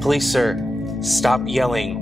Please, sir, stop yelling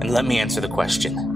and let me answer the question.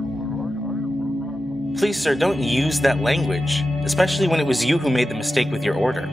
Please, sir, don't use that language, especially when it was you who made the mistake with your order.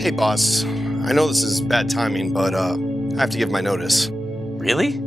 Hey, boss. I know this is bad timing, but uh, I have to give my notice. Really?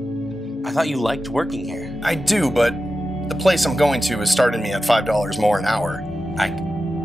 I thought you liked working here. I do, but the place I'm going to is starting me at $5 more an hour. I,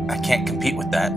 I can't compete with that.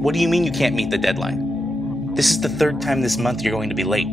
What do you mean you can't meet the deadline? This is the third time this month you're going to be late.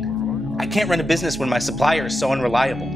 I can't run a business when my supplier is so unreliable.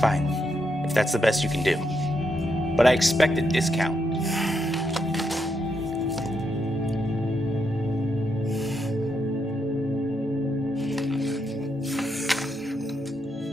Fine, if that's the best you can do. But I expect a discount.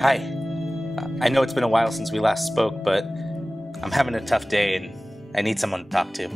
Hi. I know it's been a while since we last spoke, but I'm having a tough day and I need someone to talk to.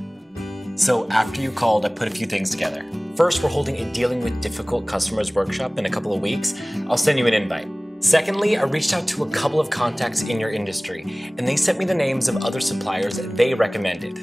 So after you called, I put a few things together. First, we're holding a Dealing with Difficult Customers workshop in a couple of weeks. I'll send you an invite. Secondly, I reached out to a couple of contacts in your industry, and they sent me the names of other suppliers they recommended.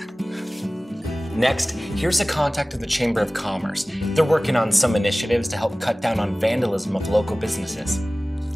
Next, here's a contact of the Chamber of Commerce. They're working on some initiatives to help cut down on vandalism of local businesses.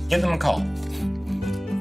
Give them a call.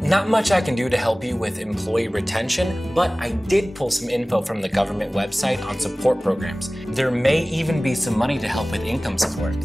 Not much I can do to help you with employee retention, but I did pull some info from the government website on support programs. There may even be some money to help with income support.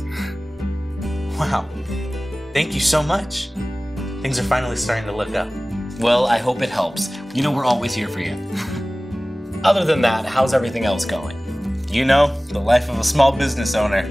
Wow. Thank you so much. Things are finally starting to look up. Well, I hope it helps. You know, we're always here for you. Other than that, how's everything else going? You know, the life of a small business owner.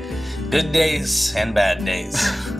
Good days and bad days.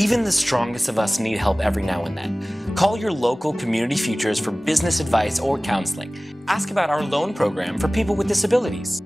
Even the strongest of us need help every now and then. Call your local community futures for business advice or counseling. Ask about our loan program for people with disabilities.